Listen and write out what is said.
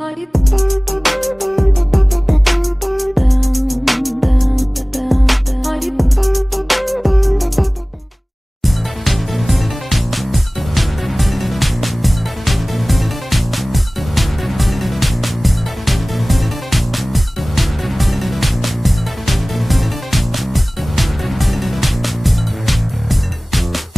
Are you